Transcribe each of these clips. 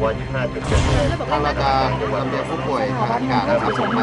125จุดเจ็ดทางเราจะลำเลียงผู้ป่วยทางอากาศนะครับส่งไป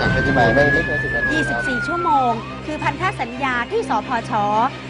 จากเพชรบูรณ์24 ชั่วโมง คือพันธสัญญาที่สพช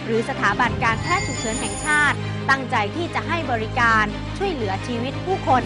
หรือสถาบันการแพทย์ฉุกเฉินแห่งชาติ ตั้งใจที่จะให้บริการช่วยเหลือชีวิตผู้คน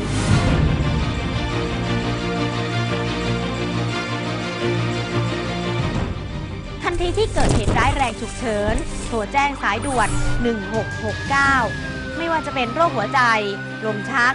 ทันทีที่เกิดเหตุร้ายแรงฉุกเฉิน โทรแจ้งสายด่วน 1669 ไม่ว่าจะเป็นโรคหัวใจ ลมชัก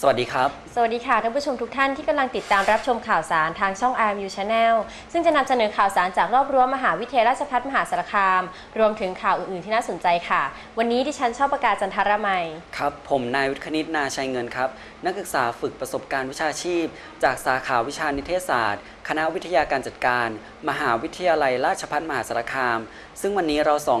สวัสดีครับ สวัสดีค่ะท่านผู้ชมทุกท่านที่กำลังติดตามรับชมข่าวสารทางช่อง RMU Channel ซึ่งจะนำเสนอข่าวสารจากรอบรั้วมหาวิทยาลัยราชภัฏมหาสารคาม รวมถึงข่าวอื่น ๆ ที่น่าสนใจค่ะ วันนี้ดิฉันชอบประกาศจันทรมัย ครับ ผมนายวิทย์คณิตนาชัยเงินครับ นักศึกษาฝึกประสบการณ์วิชาชีพ จากสาขาวิชานิเทศศาสตร์ คณะวิทยาการจัดการ มหาวิทยาลัยราชภัฏมหาสารคาม ซึ่งวันนี้เราสอง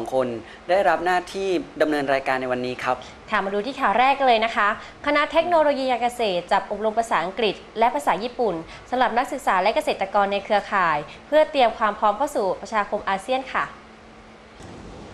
คนได้รับหน้าที่ดำเนินรายการในวันนี้ครับค่ะมาดูที่ข่าวแรกกันเลยนะคะ คณะเทคโนโลยีการเกษตร จับอบรมภาษาอังกฤษ และภาษาญี่ปุ่นสำหรับนักศึกษาและเกษตรกรในเครือข่าย เพื่อเตรียมความพร้อมเข้าสู่ประชาคมอาเซียนค่ะ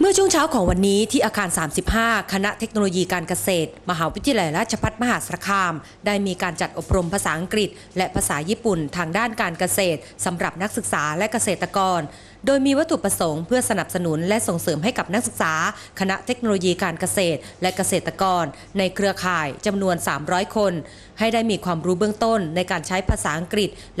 เมื่อช่วงเช้าของวันนี้ที่อาคาร 35 คณะเทคโนโลยีการเกษตร มหาวิทยาลัยราชภัฏมหาสารคาม ได้มีการจัดอบรมภาษาอังกฤษ และภาษาญี่ปุ่นทางด้านการเกษตรสำหรับนักศึกษาและเกษตรกร โดยมีวัตถุประสงค์เพื่อสนับสนุนและส่งเสริมให้กับนักศึกษา คณะเทคโนโลยีการเกษตร และเกษตรกร ในเครือข่ายจำนวน 300 คน ให้ได้มีความรู้เบื้องต้นในการใช้ภาษาอังกฤษ แ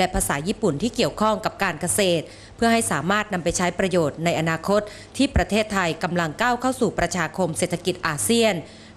ละภาษาญี่ปุ่นที่เกี่ยวข้องกับการเกษตร เพื่อให้สามารถนำไปใช้ประโยชน์ในอนาคต ที่ประเทศไทยกำลังก้าวเข้าสู่ประชาคมเศรษฐกิจอาเซียน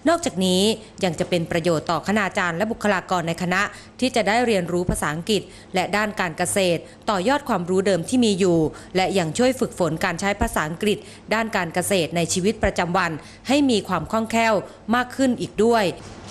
นอกจากนี้ยังจะเป็นประโยชน์ต่อคณาจารย์และบุคลากรในคณะ ที่จะได้เรียนรู้ภาษาอังกฤษ และด้านการเกษตร ต่อยอดความรู้เดิมที่มีอยู่ และยังช่วยฝึกฝนการใช้ภาษาอังกฤษ ด้านการเกษตรในชีวิตประจำวัน ให้มีความคล่องแคล่วมากขึ้นอีกด้วย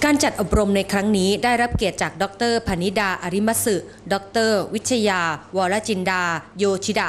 การจัดอบรมในครั้งนี้ได้รับเกียรติจาก ดรพนิดา อริมัสึดร วิชยา วรจินดา โยชิดะ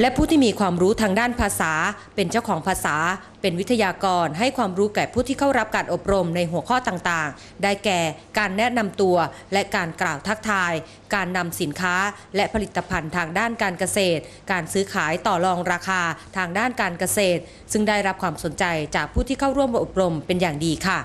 และผู้ที่มีความรู้ทางด้านภาษา เป็นเจ้าของภาษา เป็นวิทยากรให้ความรู้แก่ผู้ที่เข้ารับการอบรมในหัวข้อต่างๆ ได้แก่การแนะนำตัว และการกล่าวทักทาย การนำสินค้า และผลิตภัณฑ์ทางด้านการเกษตร การซื้อขายต่อรองราคาทางด้านการเกษตร ซึ่งได้รับความสนใจจากผู้ที่เข้าร่วมอบรมเป็นอย่างดีค่ะ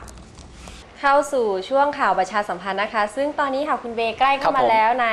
เข้าสู่ช่วงข่าวประชาสัมพันธ์นะคะ ซึ่งตอนนี้ค่ะคุณเบย์ใกล้เข้ามาแล้วใน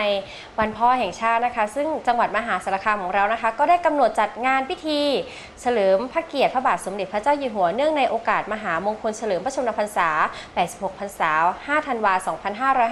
วันพ่อแห่งชาตินะคะ ซึ่งจังหวัดมหาสารคามของเรานะคะ ก็ได้กำหนดจัดงานพิธี เฉลิมพระเกียรติพระบาทสมเด็จพระเจ้าอยู่หัวเนื่องในโอกาสมหามงคลเฉลิมพระชนมพรรษา 86 พรรษา 5 ธันวา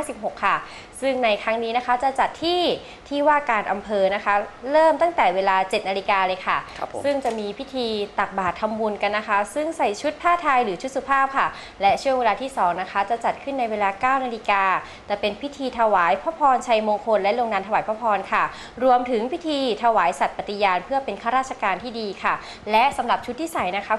2556 ค่ะ ซึ่งในครั้งนี้นะคะจะจัดที่ที่ว่าการอำเภอนะคะ เริ่มตั้งแต่เวลา 7นาฬิกาเลยค่ะครับผมซึ่งจะมีพิธีตักบาตรทำบุญกันนะคะ ซึ่งใส่ชุดผ้าไทยหรือชุดสุภาพค่ะ และช่วงเวลาที่ 2 นะคะ จะจัดขึ้นในเวลา 9นาฬิกาแต่เป็นพิธีถวายพระพรชัยมงคล และลงนามถวายพระพรค่ะ รวมถึงพิธีถวายสัตย์ปฏิญาณเพื่อเป็นข้าราชการที่ดีค่ะ และสำหรับชุดที่ใส่นะคะ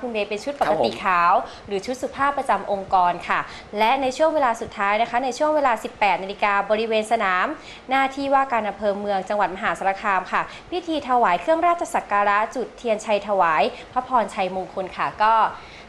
คุณเบย์เป็นชุดปกติครับผมขาว หรือชุดสุภาพประจำองค์กรค่ะ และในช่วงเวลาสุดท้ายนะคะ ในช่วงเวลา 18นาฬิกาบริเวณสนาม หน้าที่ว่าการอำเภอเมืองจังหวัดมหาสารคามค่ะ พิธีถวายเครื่องราชสักการะจุดเทียนชัยถวาย พระพรชัยมงคลค่ะก็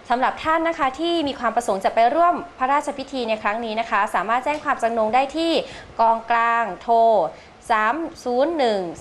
สำหรับท่านนะคะที่มีความประสงค์จะไปร่วมพระราชพิธีในครั้งนี้นะคะ สามารถแจ้งความจำนงได้ที่กองกลางโทร 301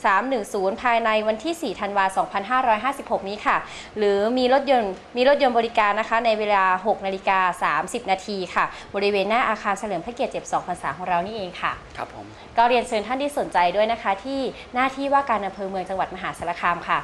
310 ภายในวันที่ 4 ธันวาคม 2556 นี้ค่ะ หรือมีรถยนต์มีรถยนต์บริการนะคะ ในเวลา 6 นาฬิกา 30 นาทีค่ะ บริเวณหน้าอาคารเฉลิมพระเกียรติ 72พรรษาของเรานี่เองค่ะ ครับผม ก็เรียนเชิญท่านที่สนใจด้วยนะคะ ที่หน้าที่ว่าการอำเภอเมืองจังหวัดมหาสารคามค่ะ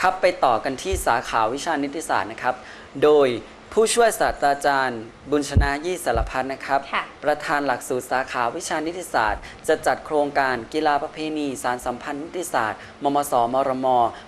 ครับไปต่อกันที่สาขาวิชานิติศาสตร์นะครับ โดย ผู้ช่วยศาสตราจารย์ บุญชนะยี่สารพัฒนะครับค่ะประธานหลักสูตรสาขาวิชานิติศาสตร์ จะจัดโครงการกีฬาประเพณี สารสัมพันธ์นิติศาสตร์ มมสมรม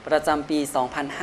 ประจำปี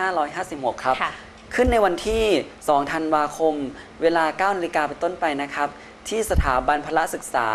2556 ครับค่ะขึ้นในวันที่ 2 ธันวาคม เวลา 9 นาฬิกาเป็นต้นไปนะครับ ที่สถาบันพละศึกษา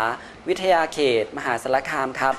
วิทยาเขต มหาสารคามครับ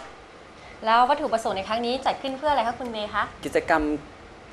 แล้ววัตถุประสงค์ในครั้งนี้จัดขึ้นเพื่ออะไรคะคุณเมย์คะ กิจกรรม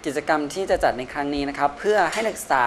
กิจกรรมที่จะจัดในครั้งนี้นะครับ เพื่อให้นักศึกษา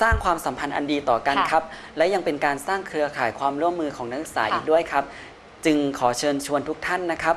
สร้างความสัมพันธ์อันดีต่อกันค่ะ ครับ และยังเป็นการสร้างเครือข่ายความร่วมมือของนักศึกษาค่ะอีกด้วยครับ จึงขอเชิญชวนทุกท่านนะครับ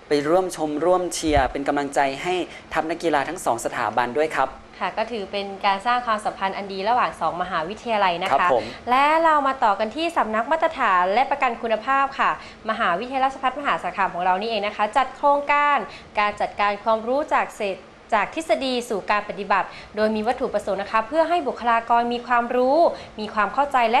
ไปร่วมชมร่วมเชียร์เป็นกำลังใจให้ทัพนักกีฬาทั้งสองสถาบันด้วยครับ ค่ะก็ถือเป็นการสร้างความสัมพันธ์อันดีระหว่าง 2 มหาวิทยาลัยนะครัคะ บผม และเรามาต่อกันที่สำนักมาตรฐานและประกันคุณภาพค่ะ มหาวิทยาลัยราชภัฏมหาสารคามของเรานี่เองนะคะ จัดโครงการการจัดการความรู้จากเศษ จากทฤษฎีสู่การปฏิบัติ โดยมีวัตถุประสงค์นะคะ เพื่อให้บุคลากรมีความรู้ มีความเข้าใจและ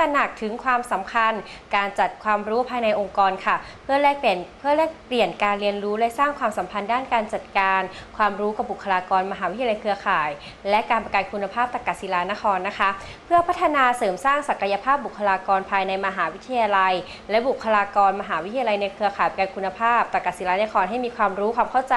ตระหนักถึงความสำคัญ การจัดความรู้ภายในองค์กรค่ะ เพื่อแลกเปลี่ยนเพื่อแลกเปลี่ยนการเรียนรู้และสร้างความสัมพันธ์ด้านการจัดการ ความรู้กับบุคลากรมหาวิทยาลัยเครือข่าย และการประกันคุณภาพตกศิลานครนะคะ เพื่อพัฒนาเสริมสร้างศักยภาพบุคลากรภายในมหาวิทยาลัย และบุคลากรมหาวิทยาลัยในเครือข่ายประกันคุณภาพตกศิลานครให้มีความรู้ความเข้าใจ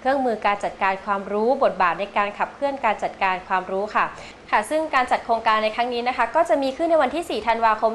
เครื่องมือการจัดการความรูู้้บทบาทในการขับเคลื่อนการจัดการความรู้ค่ะค่ะซึ่งการจัดโครงการในครั้งนี้นะคะ ก็จะมีขึ้นในวันที่ 4 ธันวาคม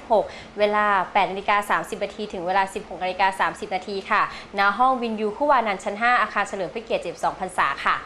2556 เวลา 8นาฬิกา30นาทีถึงเวลา 16นาฬิกา30นาทีค่ะณห้องวินยูคู่วานันชั้น 5 อาคารเฉลิมพระเกียรติ72พรรษาค่ะ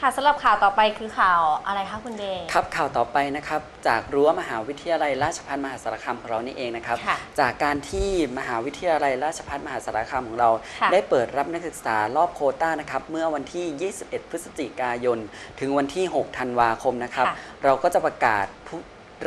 ค่ะสำหรับข่าวต่อไปคือข่าวอะไรคะคุณเดย์ครับข่าวต่อไปนะครับจากรั้วมหาวิทยาลัยราชภัฏมหาสารคามของเรานี่เองนะครับ ค่ะจากการที่มหาวิทยาลัยราชภัฏมหาสารคามของเรา ค่ะได้เปิดรับนักศึกษารอบโควต้านะครับเมื่อวันที่ 21 พฤศจิกายน ถึงวันที่ 6 ธันวาคมนะครับ ค่ะเราก็จะประกาศผู้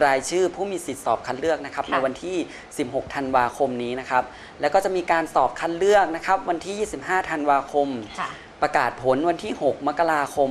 รายชื่อผู้มีสิทธิสอบคัดเลือกนะครับค่ะในวันที่ 16 ธันวาคมนี้นะครับ แล้วก็จะมีการสอบคัดเลือกนะครับวันที่ 25 ธันวาคม ค่ะ ประกาศผลวันที่ 6 มกราคม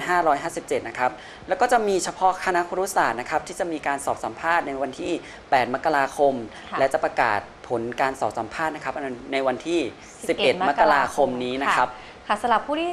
2557 นะครับ แล้วก็จะมีเฉพาะคณะครุศาสตร์นะครับ ที่จะมีการสอบสัมภาษณ์ในวันที่ 8 มกราคมค่ะและจะประกาศผลการสอบสัมภาษณ์นะครับ ในวันที่11 11 มกราคมนี้นะครับ ค่ะสำหรับผู้ที่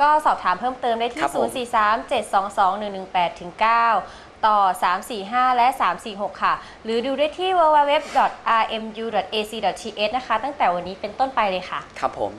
ก็สอบถามเพิ่มเติมได้ที่ครับผม043 722 118ถึง9ต่อ 345 และ 346 ค่ะ หรือดูได้ที่ www.rmu.ac.th นะคะ ตั้งแต่วันนี้เป็นต้นไปเลยค่ะ ครับผม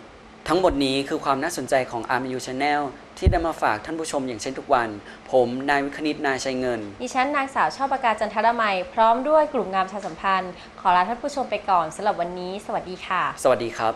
ทั้งหมดนี้คือความน่าสนใจของ RMU Channel ที่ได้มาฝากท่านผู้ชมอย่างเช่นทุกวัน ผมนายวิคณิตนายชัยเงิน ดิฉันนางสาวช่อประกาศจันทรมัย พร้อมด้วยกลุ่มงามประชาสัมพันธ์ ขอลาท่านผู้ชมไปก่อนสำหรับวันนี้ สวัสดีค่ะ สวัสดีครับ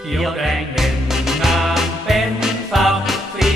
เขียวแดงเด่นงามเป็นศักดิ์ศรี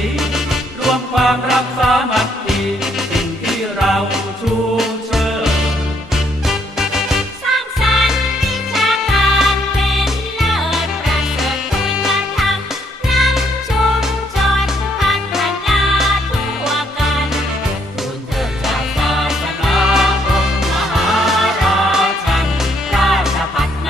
รวมความรักสามัคคีสิ่งที่เราชู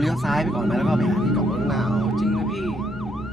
เราเลี้ยวซ้ายไปก่อนไหมแล้วก็ไปหาที่จอดรถข้างหน้าเอาเอาจริงนะพี่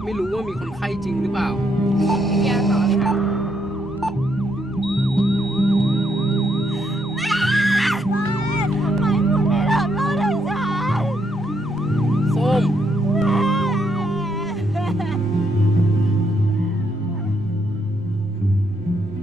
ไม่รู้ว่ามีคนไข้จริงหรือเปล่ายาต่อค่ะทำไมคุณไม่ทำเราทั้งสามส้ม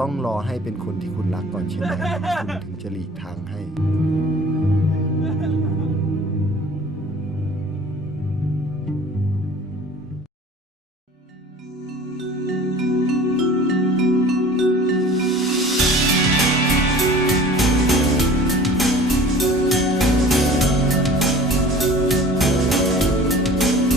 ต้องรอให้เป็นคนที่คุณรักก่อนใช่ไหมคุณถึงจะหลีกทางให้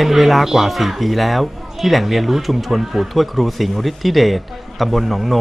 เป็นเวลากว่าสถน4ปีแล้ว ที่แหล่งเรียนรู้ชุมชนปู่ทวดครูสิงห์ฤทธิเดชตำบลหนองโน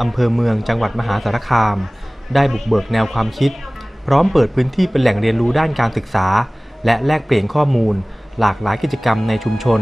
อำเภอเมืองจังหวัดมหาสารคาม ได้บุกเบิกแนวความคิด พร้อมเปิดพื้นที่เป็นแหล่งเรียนรู้ด้านการศึกษา และแลกเปลี่ยนข้อมูล หลากหลายกิจกรรมในชุมชน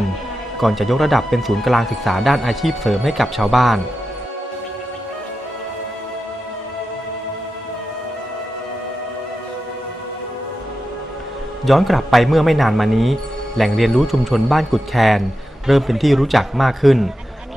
ก่อนจะยกระดับเป็นศูนย์กลางศึกษาด้านอาชีพเสริมให้กับชาวบ้านย้อนกลับไปเมื่อไม่นานมานี้ แหล่งเรียนรู้ชุมชนบ้านกุดแคน เริ่มเป็นที่รู้จักมากขึ้น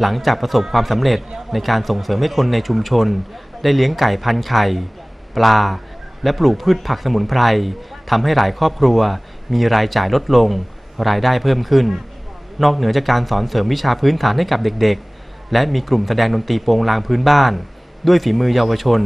หลังจากประสบความสำเร็จในการส่งเสริมให้คนในชุมชน ได้เลี้ยงไก่พันไข่ ปลา และปลูกพืชผักสมุนไพรทำให้หลายครอบครัว มีรายจ่ายลดลง รายได้เพิ่มขึ้น นอกเหนือจากการสอนเสริมวิชาพื้นฐานให้กับเด็กๆ และมีกลุ่มแสดงดนตรีโปรงลางพื้นบ้าน ด้วยฝีมือเยาวชน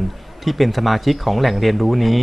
ที่เป็นสมาชิกของแหล่งเรียนรู้นี้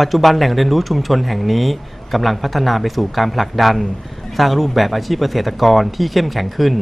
ปัจจุบันแหล่งเรียนรู้ชุมชนแห่งนี้กำลังพัฒนาไปสู่การผลักดัน สร้างรูปแบบอาชีพเกษตรกรที่เข้มแข็งขึ้น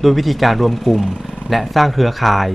โดยวิธีการรวมกลุ่ม และสร้างเครือข่าย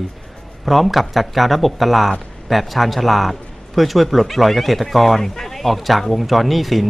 พร้อมกับจัดการระบบตลาดแบบชาญฉลาด เพื่อช่วยปลดปล่อยเกษตรกร ออกจากวงจรหนี้สิน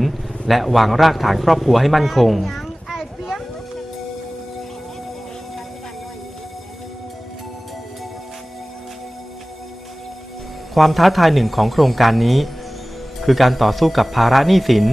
และวางรากฐานครอบครัวให้มั่นคงความท้าทายหนึ่งของโครงการนี้ คือการต่อสู้กับภาระหนี้สิน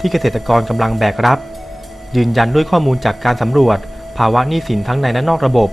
ที่เกษตรกรกำลังแบกรับ ยืนยันด้วยข้อมูลจากการสำรวจ ภาวะหนี้สินทั้งในและนอกระบบ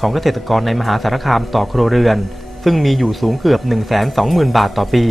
ของเกษตรกรในมหาสารคามต่อครัวเรือน ซึ่งมีอยู่สูงเกือบ 120,000 บาทต่อปี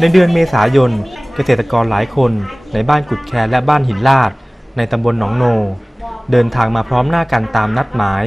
ในเดือนเมษายน เกษตรกรหลายคนในบ้านกุดแคและบ้านหินลาด ในตำบลหนองโน เดินทางมาพร้อมหน้ากันตามนัดหมาย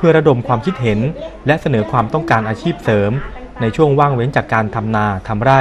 พื่อระดมความคิดเห็น และเสนอความต้องการอาชีพเสริม ในช่วงว่างเว้นจากการทำนาทำไร่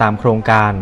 ตามโครงการ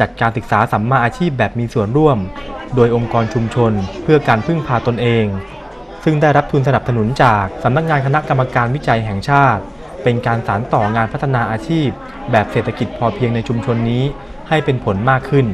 จัดการศึกษาสัมมาอาชีพแบบมีส่วนร่วม โดยองค์กรชุมชน เพื่อการพึ่งพาตนเอง ซึ่งได้รับทุนสนับสนุนจากสำนักงานคณะกรรมการวิจัยแห่งชาติ เป็นการสานต่องานพัฒนาอาชีพ แบบเศรษฐกิจพอเพียงในชุมชนนี้ ให้เป็นผลมากขึ้น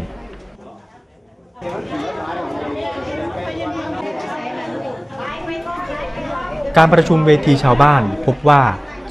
การประชุมเวทีชาวบ้านพบว่า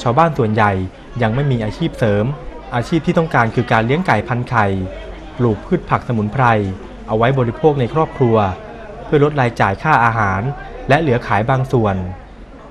ชาวบ้านส่วนใหญ่ยังไม่มีอาชีพเสริม อาชีพที่ต้องการคือการเลี้ยงไก่พันไข่ปลูกพืชผักสมุนไพร เอาไว้บริโภคในครอบครัว เพื่อลดรายจ่ายค่าอาหาร และเหลือขายบางส่วน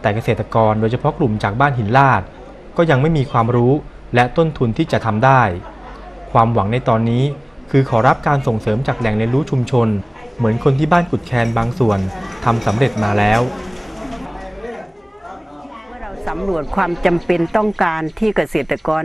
แต่เกษตรกรโดยเฉพาะกลุ่มจากบ้านหินลาด ก็ยังไม่มีความรู้และต้นทุนที่จะทำได้ ความหวังในตอนนี้คือขอรับการส่งเสริมจากแหล่งเรียนรู้ชุมชน เหมือนคนที่บ้านกุดแคนบางส่วนทำสำเร็จมาแล้ว สำรวจความจำเป็นต้องการที่เกษตรกร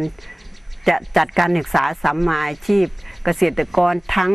จะจัดการศึกษาสัมมาอาชีพ เกษตรกรทั้ง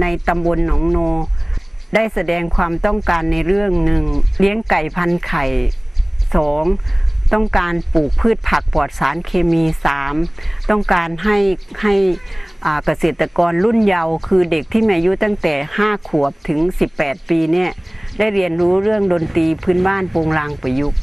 ในตำบลหนองโน ได้แสดงความต้องการในเรื่องหนึ่งเลี้ยงไก่พันไข่สองต้องการปลูกพืชผักปลอดสารเคมีสามต้องการให้ให้เกษตรกรรุ่นเยาว์คือเด็กที่มีอายุตั้งแต่ 5 ขวบถึง 18 ปีเนี่ยได้เรียนรู้เรื่องดนตรีพื้นบ้านโปงลางประยุกต์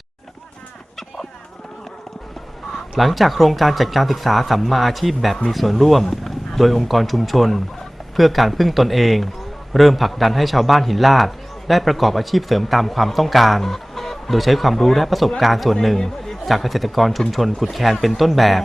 หลังจากโครงการจัดการศึกษาสัมมาอาชีพแบบมีส่วนร่วม โดยองค์กรชุมชน เพื่อการพึ่งตนเอง เริ่มผลักดันให้ชาวบ้านหินลาด ได้ประกอบอาชีพเสริมตามความต้องการ โดยใช้ความรู้และประสบการณ์ส่วนหนึ่ง จากเกษตรกรชุมชนกุดแคนเป็นต้นแบบ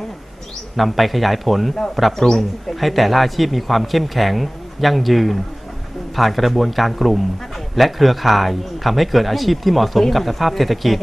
นำไปขยายผล ปรับปรุง ให้แต่ละอาชีพมีความเข้มแข็ง ยั่งยืน ผ่านกระบวนการกลุ่ม และเครือข่ายทำให้เกิดอาชีพที่เหมาะสมกับสภาพเศรษฐกิจ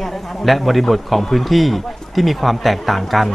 และบริบทของพื้นที่ที่มีความแตกต่างกัน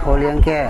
เขาเลี้ยงแค่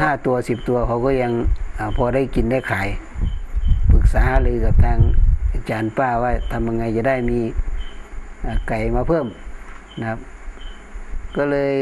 ห้าตัวสิบตัวเขาก็ยังอพอได้กินได้ขายปรึกษาหรือกับทางอาจารย์ป้าว่าทำยังไงจะได้มีไก่มาเพิ่มนะครับ ก็เลย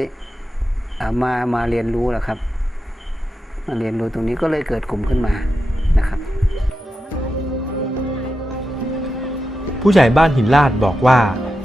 อ่ามามาเรียนรู้แหละครับ มาเรียนรู้ตรงนี้ก็เลยเกิดกลุ่มขึ้นมานะครับ ผู้ใหญ่บ้านหินลาดบอกว่า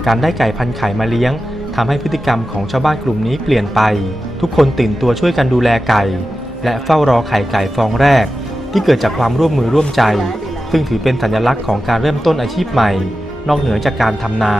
การได้ไก่พันไข่มาเลี้ยงทำให้พฤติกรรมของชาวบ้านกลุ่มนี้เปลี่ยนไป ทุกคนตื่นตัวช่วยกันดูแลไก่ และเฝ้ารอไข่ไก่ฟองแรก ที่เกิดจากความร่วมมือร่วมใจ ซึ่งถือเป็นสัญลักษณ์ของการเริ่มต้นอาชีพใหม่ นอกเหนือจากการทำนา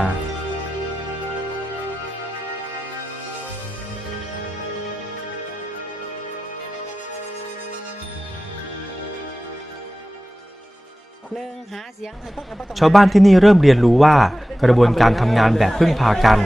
ชาวบ้านที่นี่เริ่มเรียนรู้ว่ากระบวนการทำงานแบบพึ่งพากัน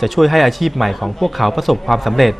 จะช่วยให้อาชีพใหม่ของพวกเขาประสบความสำเร็จ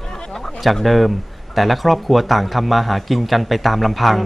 จากเดิม แต่ละครอบครัวต่างทำมาหากินกันไปตามลำพัง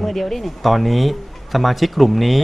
ตอนนี้สมาชิกกลุ่มนี้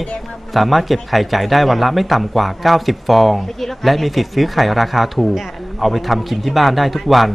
สามารถเก็บไข่ไก่ได้วันละไม่ต่ำกว่า 90 ฟอง และมีสิทธิ์ซื้อไข่ราคาถูก เอาไปทำกินที่บ้านได้ทุกวัน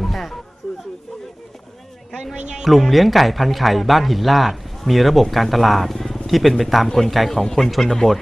กลุ่มเลี้ยงไก่พันไข่บ้านหินลาด มีระบบการตลาดที่เป็นไปตามกลไกของคนชนบท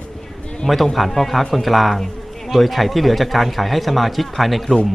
ไม่ต้องผ่านพ่อค้าคนกลาง โดยไข่ที่เหลือจากการขายให้สมาชิกภายในกลุ่ม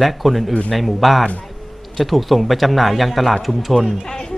และคนอื่นๆ ในหมู่บ้าน จะถูกส่งไปจำหน่ายยังตลาดชุมชน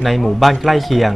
ในหมู่บ้านใกล้เคียง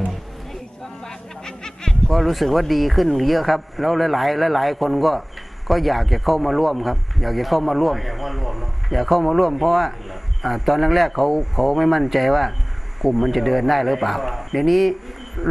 ก็รู้สึกว่าดีขึ้นเยอะครับ แล้วหลายๆหลาย ๆ คนก็ก็อยากจะเข้ามาร่วมครับ อยากจะเข้ามาร่วม อยากเข้ามาร่วม เพราะว่าตอนแรกๆเขาเขาไม่มั่นใจว่ากลุ่มมันจะเดินได้หรือเปล่า เดี๋ยวนี้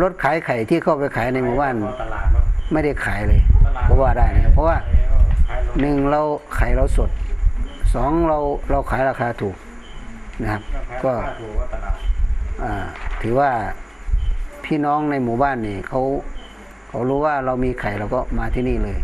รถขายไข่ที่เข้าไปขายในหมู่บ้านไม่ได้ขายเลย ก็ว่าได้นะครับเพราะว่าหนึ่งเราไข่เราสดสองเราเราขายราคาถูกนะครับ ก็ถือว่าพี่น้องในหมู่บ้านนี่เขาเขารู้ว่าเรามีไข่เราก็มาที่นี่เลย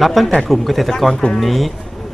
นับตั้งแต่กลุ่มเกษตรกรกลุ่มนี้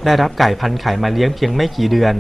ได้รับไก่พันไข่มาเลี้ยงเพียงไม่กี่เดือน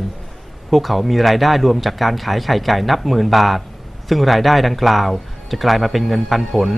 พวกเขามีรายได้รวมจากการขายไข่ไก่นับหมื่นบาท ซึ่งรายได้ดังกล่าว จะกลายมาเป็นเงินปันผล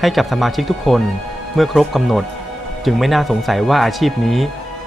ให้กับสมาชิกทุกคนเมื่อครบกำหนด จึงไม่น่าสงสัยว่าอาชีพนี้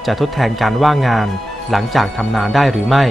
จะทดแทนการว่างงานหลังจากทำนาได้หรือไม่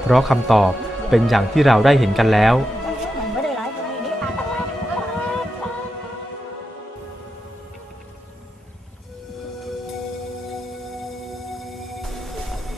เพราะคำตอบเป็นอย่างที่เราได้เห็นกันแล้ว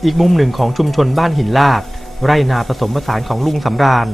อีกมุมหนึ่งของชุมชนบ้านหินลาด ไร่นาผสมผสานของลุงสำราญ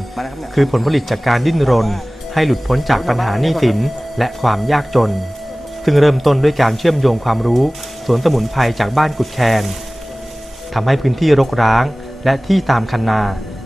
คือผลผลิตจากการดิ้นรน ให้หลุดพ้นจากปัญหาหนี้สินและความยากจน ซึ่งเริ่มต้นด้วยการเชื่อมโยงความรู้สวนสมุนไพรจากบ้านกุดแคนทำให้พื้นที่รกร้าง และที่ตามคันนา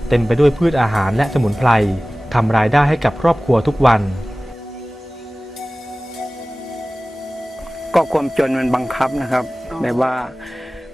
เต็มไปด้วยพืชอาหารและสมุนไพรทำรายได้ให้กับครอบครัวทุกวัน ก็ความจนมันบังคับนะครับแบบว่า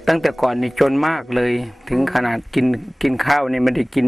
ตั้งแต่ก่อนนี่จนมากเลย ถึงขนาดกินกินข้าวนี่ไม่ได้กิน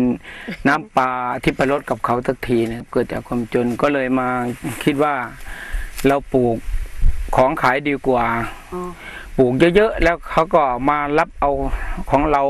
น้ำปลาที่ประรดกับเขาสักทีเนี่ยเกิดจากความจนก็เลยมาคิดว่าเราปลูกของขายดีกว่าปลูกเยอะๆแล้วเขาก็มารับเอาของเรา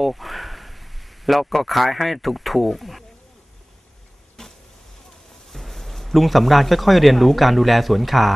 เราก็ขายให้ถูกๆลุงสำราญค่อยๆเรียนรู้การดูแลสวนขา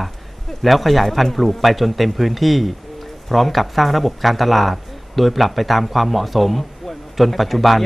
แล้วขยายพันธุ์ปลูกไปจนเต็มพื้นที่ พร้อมกับสร้างระบบการตลาด โดยปรับไปตามความเหมาะสม จนปัจจุบัน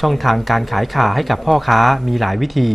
ช่องทางการขายขาให้กับพ่อค้ามีหลายวิธี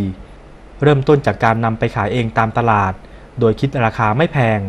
เริ่มต้นจากการนำไปขายเองตามตลาด โดยคิดราคาไม่แพง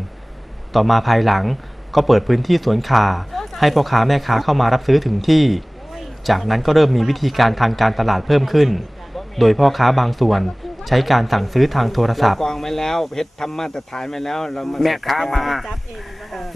ต่อมาภายหลังก็เปิดพื้นที่สวนขาให้พ่อค้าแม่ค้าเข้ามารับซื้อถึงที่ จากนั้นก็เริ่มมีวิธีการทางการตลาดเพิ่มขึ้น โดยพ่อค้าบางส่วนใช้การสั่งซื้อทางโทรศัพท์กองไว้แล้วเพชรทำมาตรฐานไว้แล้วเราแม่ค้ามา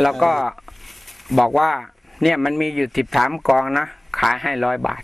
แล้วก็บอกว่า เนี่ยมันมีอยู่สิบสามกองนะขายให้ร้อยบาท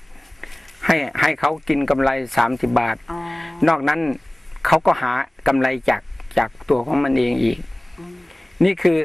ให้ให้เขากินกำไรสามสิบบาท นอกนั้นเขาก็หากำไรจากจากตัวของมันเองอีก นี่คือ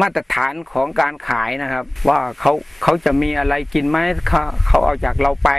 มาตรฐานของการขายนะครับ ว่าเขาเขาจะมีอะไรกินไหมเขาเขาเอาจากเราไป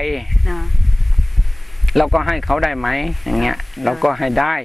เราก็ให้เขาได้ไหมอย่างเงี้ย เราก็ให้ได้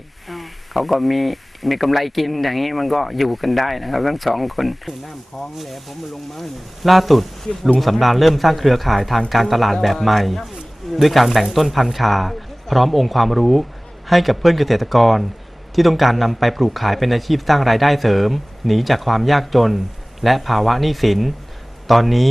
เขาก็มี มีกำไรกินอย่างนี้มันก็อยู่กันได้นะครับ ทั้งสองคนน้ำคลองแหลผมมาลงมาล่าสุดลุงสำราญเริ่มสร้างเครือข่ายทางการตลาดแบบใหม่ ด้วยการแบ่งต้นพันธุ์ขาพร้อมองค์ความรู้ให้กับเพื่อนเกษตรกร ที่ต้องการนำไปปลูกขายเป็นอาชีพสร้างรายได้เสริม หนีจากความยากจน และภาวะหนี้สิน ตอนนี้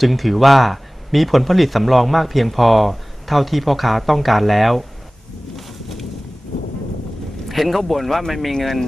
จึงถือว่ามีผลผลิตสำรองมากเพียงพอ เท่าที่พ่อค้าต้องการแล้ว เห็นเขาบ่นว่าไม่มีเงิน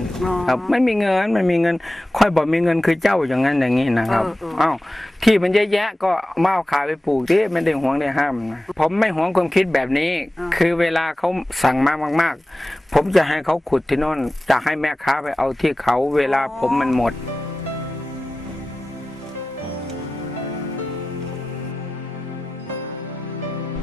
ครับไม่มีเงินไม่มีเงิน ค่อยบอกมีเงินคือเจ้าอย่างนั้นอย่างนี้นะครับอ้าวที่มันเยอะแยะก็มาเอาขายไปปลูกที่ไม่ได้หวงได้ห้ามนะผมไม่หวงความคิดแบบนี้ คือเวลาเขาสั่งมามากๆ ผมจะให้เขาขุดที่โน่นจะให้แม่ค้าไปเอาที่เขาเวลาผมมันหมด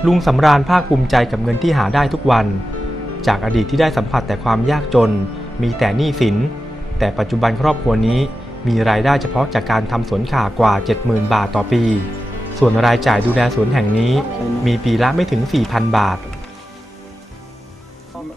ลุงสำราญภาคภูมิใจกับเงินที่หาได้ทุกวัน จากอดีตที่ได้สัมผัสแต่ความยากจน มีแต่หนี้สิน แต่ปัจจุบันครอบครัวนี้มีรายได้เฉพาะจากการทำสวนข่ากว่า 70,000 บาทต่อปี ส่วนรายจ่ายดูแลสวนแห่งนี้ มีปีละไม่ถึง 4,000 บาท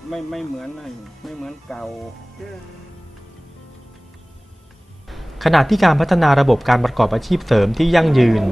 ไม่ไม่เหมือนไม่เหมือนเก่าขณะที่การพัฒนาระบบการประกอบอาชีพเสริมที่ยั่งยืน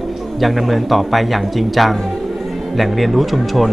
ยังดำเนินต่อไปอย่างจริงจัง แหล่งเรียนรู้ชุมชน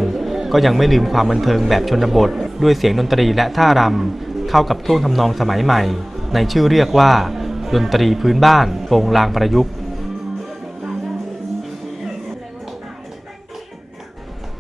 ก็ยังไม่ลืมความบันเทิงแบบชนบท ด้วยเสียงดนตรีและท่ารำเข้ากับท่วงทำนองสมัยใหม่ ในชื่อเรียกว่า ดนตรีพื้นบ้านโปรงลางประยุกต์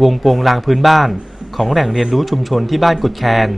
วงโปงลางพื้นบ้านของแหล่งเรียนรู้ชุมชนที่บ้านกุดแคน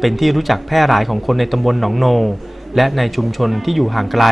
เป็นที่รู้จักแพร่หลายของคนในตำบลหนองโน และในชุมชนที่อยู่ห่างไกล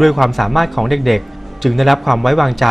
ด้วยความสามารถของเด็กๆ จึงได้รับความไว้วางใจ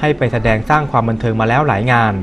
ให้ไปแสดงสร้างความบันเทิงมาแล้วหลายงาน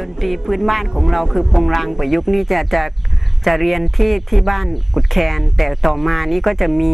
ดนตรีพื้นบ้านของเราคือปงรางประยุกต์นี่จะจะจะเรียนที่ที่บ้านกุดแคน แต่ต่อมานี่ก็จะมี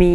มี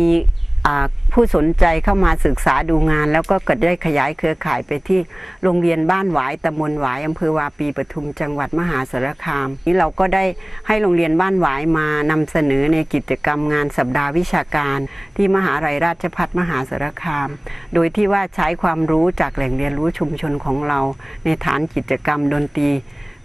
ผู้สนใจเข้ามาศึกษาดูงาน แล้วก็เกิดได้ขยายเครือข่ายไปที่โรงเรียนบ้านหวายตำบลหวายอำเภอวาปีปทุมจังหวัดมหาสารคาม นี่เราก็ได้ให้โรงเรียนบ้านหวายมานำเสนอในกิจกรรมงานสัปดาห์วิชาการ ที่มหาลัยราชภัฏมหาสารคาม โดยที่ว่าใช้ความรู้จากแหล่งเรียนรู้ชุมชนของเรา ในฐานกิจกรรมดนตรี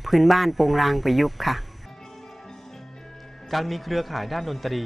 พื้นบ้านโปงรางประยุกต์ค่ะ การมีเครือข่ายด้านดนตรี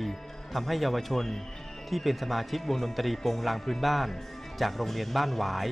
ทำให้เยาวชน ที่เป็นสมาชิกวงดนตรีโปงลางพื้นบ้าน จากโรงเรียนบ้านหวาย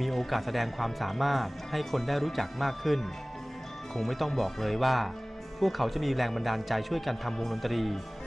มีโอกาสแสดงความสามารถให้คนได้รู้จักมากขึ้น คงไม่ต้องบอกเลยว่า พวกเขาจะมีแรงบันดาลใจช่วยกันทำวงดนตรี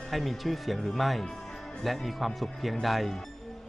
ให้มีชื่อเสียงหรือไม่ และมีความสุขเพียงใด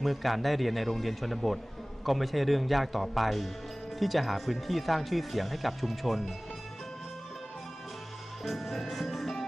เมื่อการได้เรียนในโรงเรียนชนบท ก็ไม่ใช่เรื่องยากต่อไป ที่จะหาพื้นที่สร้างชื่อเสียงให้กับชุมชนวั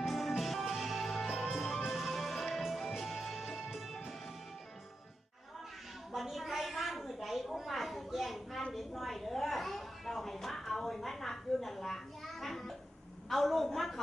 น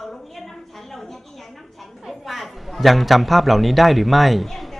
เขาโรงเรียนน้ำฉันเราเฮ็ดอีหยังน้ำฉันทุกว่าสิบอกยังจำภาพเหล่านี้ได้หรือไม่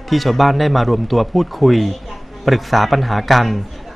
ที่ชาวบ้านได้มารวมตัวพูดคุย ปรึกษาปัญหากัน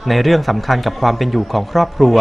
ในเรื่องสำคัญกับความเป็นอยู่ของครอบครัว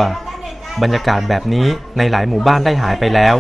บรรยากาศแบบนี้ในหลายหมู่บ้านได้หายไปแล้ว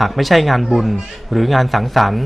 หากไม่ใช่งานบุญหรืองานสังสรรค์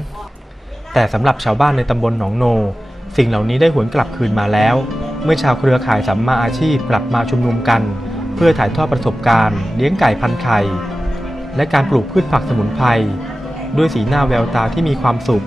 แต่สำหรับชาวบ้านในตำบลหนองโน สิ่งเหล่านี้ได้หวนกลับคืนมาแล้ว เมื่อชาวเครือข่ายสัมมาอาชีพกลับมาชุมนุมกัน เพื่อถ่ายทอดประสบการณ์ เลี้ยงไก่พันไข่ และการปลูกพืชผักสมุนไพรด้วยสีหน้าแววตาที่มีความสุข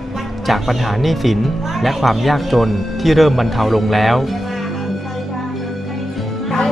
จากปัญหาหนี้สินและความยากจนที่เริ่มบรรเทาลงแล้ว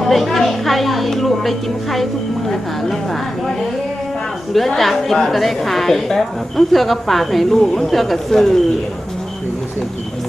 ได้กินไข่ลูกได้กินไข่ทุกมื้อค่ะแล้วก็เหลือจากกินก็ได้ขายต้องเทื่อกับฝากให้ลูกต้องเทื่อกับซื้อ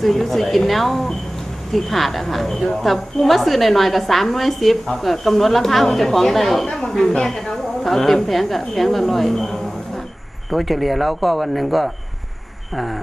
ซื้ออยู่ซื้อกินแนว ที่ขาดอะค่ะถ้าผู้มาซื้อหน่อยๆก็สามหน่วยสิบก็กำหนดราคาของเจ้าของได้อืมถ้าเอาเต็มแผงก็แผงละร้อยค่ะตัวเฉลี่ยเราก็วันหนึ่งก็อ่า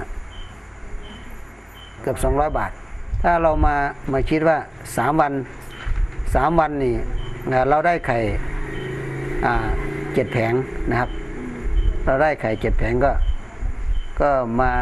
เกือบ200บาท ถ้าเรามามาคิดว่า3วัน3วันนี่อ่าเราได้ไข่อ่าเจ็ดแผงนะครับ เราได้ไข่เจ็ดแผงก็ก็มา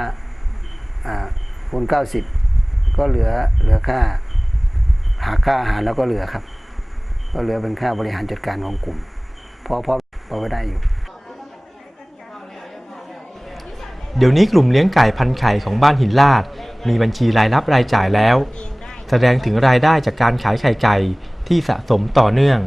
อ่าคูณเก้าสิบ ก็เหลือเหลือค่า หาค่าอาหารแล้วก็เหลือครับ ก็เหลือเป็นค่าบริหารจัดการของกลุ่มพอพอพอไปได้อยู่ เดี๋ยวนี้กลุ่มเลี้ยงไก่พันไข่ของบ้านหินลาด มีบัญชีรายรับรายจ่ายแล้ว แสดงถึงรายได้จากการขายไข่ไก่ที่สะสมต่อเนื่อง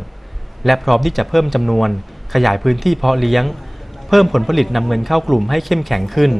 และพร้อมที่จะเพิ่มจำนวนขยายพื้นที่เพาะเลี้ยง เพิ่มผลผลิตนำเงินเข้ากลุ่มให้เข้มแข็งขึ้น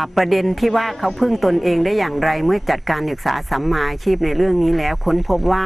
อประเด็นที่ว่าเขาพึ่งตนเองได้อย่างไรเมื่อจัดการศึกษาสัมมาอาชีพในเรื่องนี้แล้วค้นพบว่า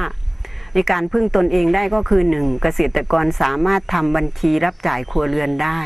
ในการพึ่งตนเองได้ก็คือหนึ่งเกษตรกรสามารถทำบัญชีรับจ่ายครัวเรือนได้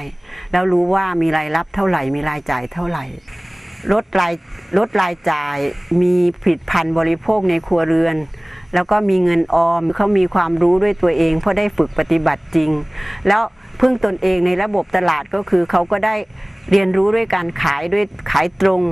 แล้วรู้ว่ามีรายรับเท่าไหร่มีรายจ่ายเท่าไหร่ลดรายลดรายจ่ายมีผลิตภัณฑ์บริโภคในครัวเรือน แล้วก็มีเงินออมเขามีความรู้ด้วยตัวเอง เพราะได้ฝึกปฏิบัติจริง แล้วพึ่งตนเองในระบบตลาดก็คือเขาก็ได้ เรียนรู้ด้วยการขายด้วยขายตรง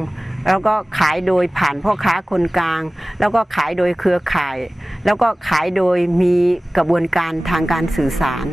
แล้วก็ขายโดยผ่านพ่อค้าคนกลาง แล้วก็ขายโดยเครือข่าย แล้วก็ขายโดยมีกระบวนการทางการสื่อสาร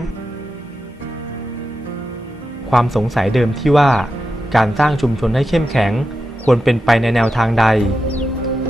ความสงสัยเดิมที่ว่าการสร้างชุมชนให้เข้มแข็ง ควรเป็นไปในแนวทางใด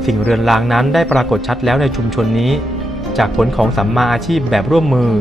สิ่งเรือนรางนั้นได้ปรากฏชัดแล้วในชุมชนนี้ จากผลของสัมมาอาชีพแบบร่วมมือ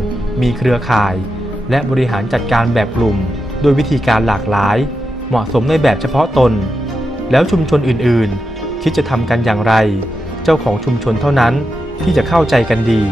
มีเครือข่าย และบริหารจัดการแบบกลุ่ม ด้วยวิธีการหลากหลาย เหมาะสมในแบบเฉพาะตน แล้วชุมชนอื่นๆ คิดจะทำกันอย่างไร เจ้าของชุมชนเท่านั้นที่จะเข้าใจกันดี